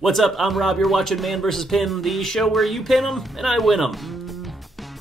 What's up? I'm Rob. You're watching Man vs. Pin, the show where you pin them and I win them.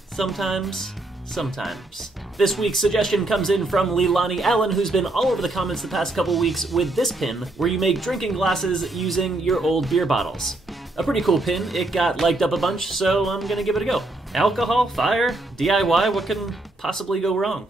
Sometimes, sometimes. This week's suggestion comes in from Leilani Allen, who's been all over the comments the past couple weeks with this pin, where you make drinking glasses using your old beer bottles. A pretty cool pin. It got liked up a bunch, so I'm gonna give it a go. Alcohol, fire, DIY, what can possibly go wrong?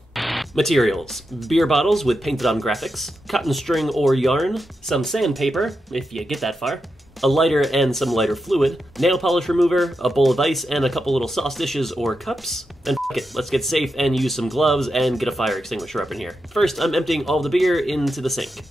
Materials beer bottles with painted on graphics, cotton string or yarn, some sandpaper, if you get that far, a lighter and some lighter fluid, nail polish remover, a bowl of ice, and a couple little sauce dishes or cups. And f it, let's get safe and use some gloves and get a fire extinguisher up in here. First, I'm emptying all the beer into the sink.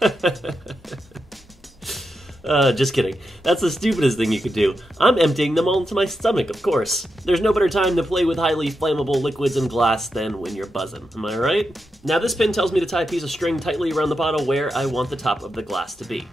Uh, just kidding. That's the stupidest thing you could do. I'm emptying them all into my stomach, of course. There's no better time to play with highly flammable liquids and glass than when you're buzzing, am I right? Now this pin tells me to tie a piece of string tightly around the bottle where I want the top of the glass to be.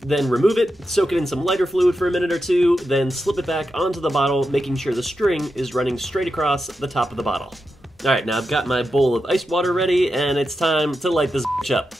Then remove it, soak it in some lighter fluid for a minute or two, then slip it back onto the bottle, making sure the string is running straight across the top of the bottle. Alright, now I've got my bowl of ice water ready, and it's time to light this up.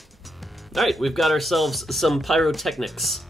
Alright, we've got ourselves some pyrotechnics.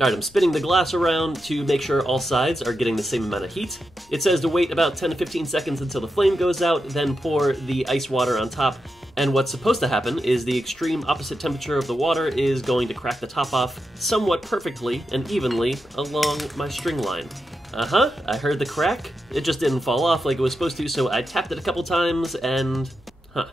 Alright, I'm spinning the glass around to make sure all sides are getting the same amount of heat. It says to wait about 10 to 15 seconds until the flame goes out, then pour the ice water on top. And what's supposed to happen is the extreme opposite temperature of the water is going to crack the top off somewhat perfectly and evenly along my string line. Uh-huh, I heard the crack. It just didn't fall off like it was supposed to, so I tapped it a couple times and... huh.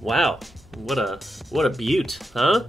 Wow, what a... what a beaut, huh?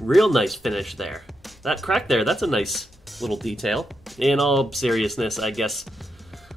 Real nice finish there. That crack there, that's a nice little detail. In all seriousness, I guess...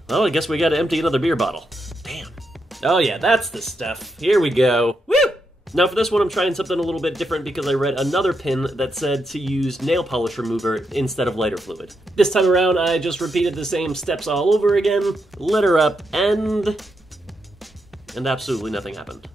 Well, I guess we gotta empty another beer bottle. Damn. Oh yeah, that's the stuff. Here we go. Woo! Now for this one, I'm trying something a little bit different because I read another pin that said to use nail polish remover instead of lighter fluid. This time around, I just repeated the same steps all over again, lit her up, and... And absolutely nothing happened.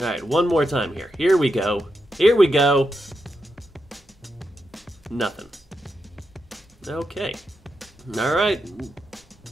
Alright, one more time here. Here we go. Here we go. Nothing. Okay. Alright.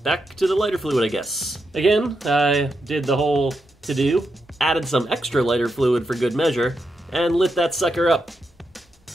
Back to the lighter fluid, I guess. Again, I did the whole to-do, added some extra lighter fluid for good measure, and lit that sucker up.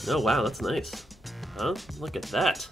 Oh wow, that's nice. Huh? Look at that.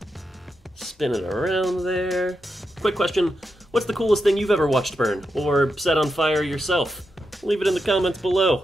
Spin it around there. Quick question, what's the coolest thing you've ever watched burn, or set on fire yourself? Leave it in the comments below.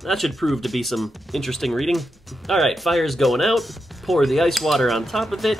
That should prove to be some interesting reading. Alright, fire's going out. Pour the ice water on top of it.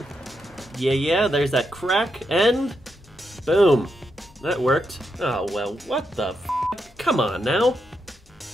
Yeah, yeah, there's that crack, and... Boom. That worked. Oh, well, what the? Come on now.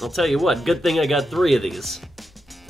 I'll tell you what, good thing I got three of these.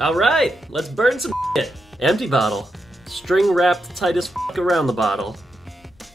Alright, let's burn some shit. Empty bottle. String wrapped tight as around the bottle.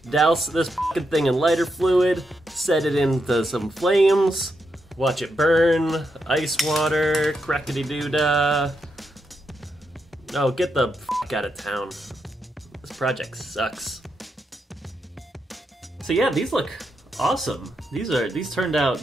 Douse this fucking thing in lighter fluid. Set it into some flames. Watch it burn. Ice water. Crackety doo dah. Oh, get the f out of town. This project sucks. So yeah, these look awesome. These are these turned out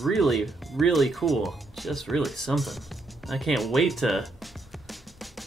really, really cool. Just really something. I can't wait to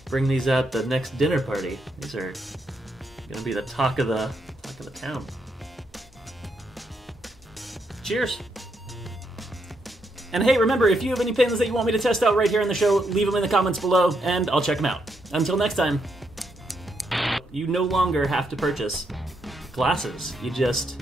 bring these out the next dinner party. These are gonna be the talk of the talk of the town. Cheers. And hey, remember, if you have any pins that you want me to test out right here on the show, leave them in the comments below, and I'll check them out. Until next time, you no longer have to purchase glasses. You just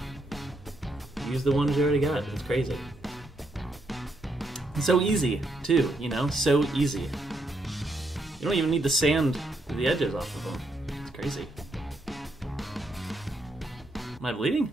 use the ones you already got. It's crazy. And so easy, too, you know? So easy. You don't even need to sand the edges off of them. It's crazy. Am I bleeding?